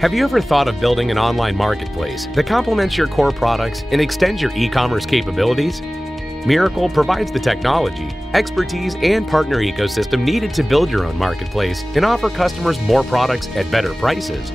Have you ever thought of building an online marketplace that complements your core products and extends your e commerce capabilities? Mirakl provides the technology, expertise, and partner ecosystem needed to build your own marketplace and offer customers more products at better prices.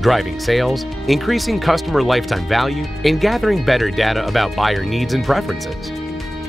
Driving sales, increasing customer lifetime value, and gathering better data about buyer needs and preferences.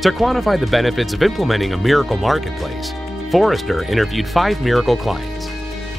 To quantify the benefits of implementing a Mirakl marketplace, Forrester interviewed five Mirakl clients.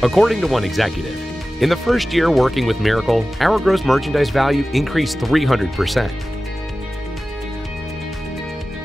According to one executive, in the first year working with Mirakl, our gross merchandise value increased 300%.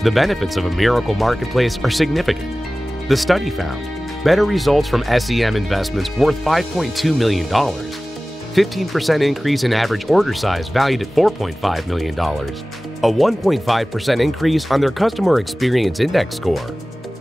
The benefits of a Mirakl marketplace are significant. The study found better results from SEM investments worth $5.2 million, 15% increase in average order size valued at $4.5 million, a 1.5% increase on their customer experience index score,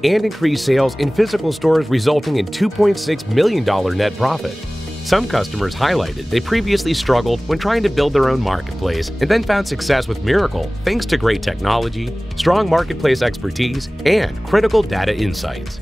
and increased sales in physical stores resulting in $2.6 million net profit. Some customers highlighted they previously struggled when trying to build their own marketplace and then found success with Mirakl thanks to great technology, strong marketplace expertise, and critical data insights.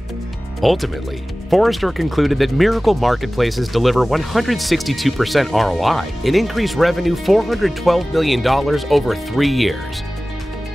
Ultimately, Forrester concluded that Mirakl marketplaces deliver 162% ROI and increase revenue $412 million over three years.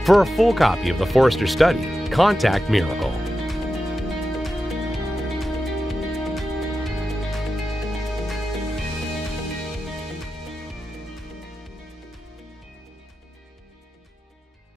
For a full copy of the Forrester study, contact Mirakl